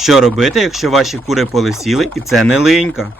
Що робити, якщо ваші кури полисіли і це не линька?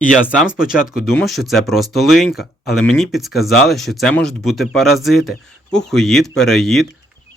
Я сам спочатку думав, що це просто линька, але мені підсказали, що це можуть бути паразити, пухоїд, переїд,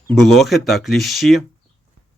блохи та кліщі.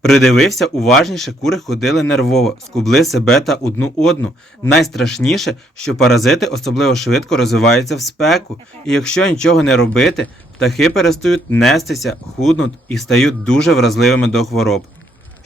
Придивився уважніше, кури ходили нервово, скубли себе та одну одну. Найстрашніше, що паразити особливо швидко розвиваються в спеку, і якщо нічого не робити, птахи перестають нестися, худнуть і стають дуже вразливими до хвороб.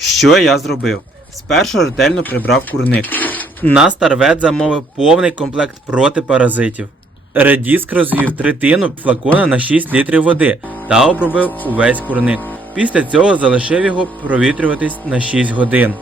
Що я зробив? Спершу ретельно прибрав курник. На старвет замовив повний комплект проти паразитів. Редіск розвів третину флакона на 6 літрів води та обробив увесь курник. Після цього залишив його провітрюватись на 6 годин.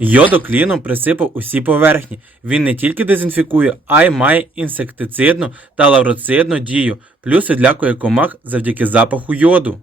Йодокліном присипав усі поверхні. Він не тільки дезінфікує, а й має інсектицидну та лавроцидну дію, плюс відлякує комах завдяки запаху йоду.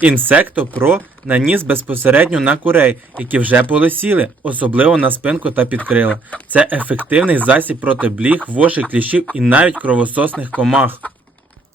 Інсекто Про наніс безпосередньо на курей, які вже полисіли, особливо на спинку та підкрила. Це ефективний засіб проти бліг, вошей, кліщів і навіть кровососних комах.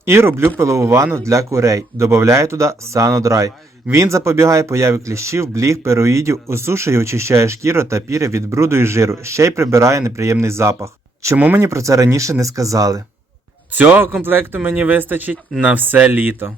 І роблю пилову ванну для курей. Добавляю туди санодрай. Він запобігає появі кліщів, бліг, пероїдів, осушує очищає шкіру та піри від бруду і жиру, ще й прибирає неприємний запах. Чому мені про це раніше не сказали? Цього комплекту мені вистачить на все літо.